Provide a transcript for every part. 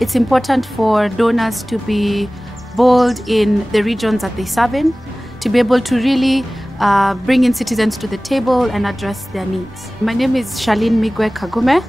it's important for donors to be bold in the regions that they serve in, to be able to really uh, bring in citizens to the table and address their needs. My name is Charlene Migwe Kagume.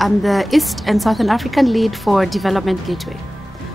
I'm the East and Southern African lead for Development Gateway.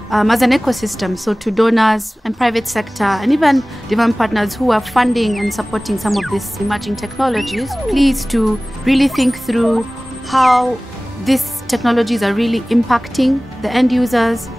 Um, as an ecosystem, so to donors and private sector and even development partners who are funding and supporting some of these emerging technologies, please to really think through how these technologies are really impacting the end users,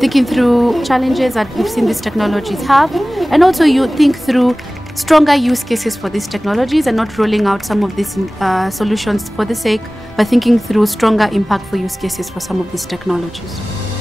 thinking through challenges that we've seen these technologies have, and also you think through stronger use cases for these technologies and not rolling out some of these uh, solutions for the sake, but thinking through stronger impactful use cases for some of these technologies.